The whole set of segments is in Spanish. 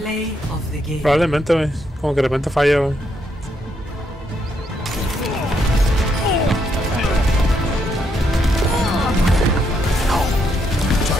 Play of the game. Probablemente, güey. Como que de repente falla.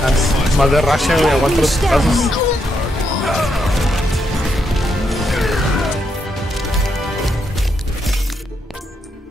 Ah, Más de racha, güey. Aguanta los pasos.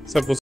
Se puso.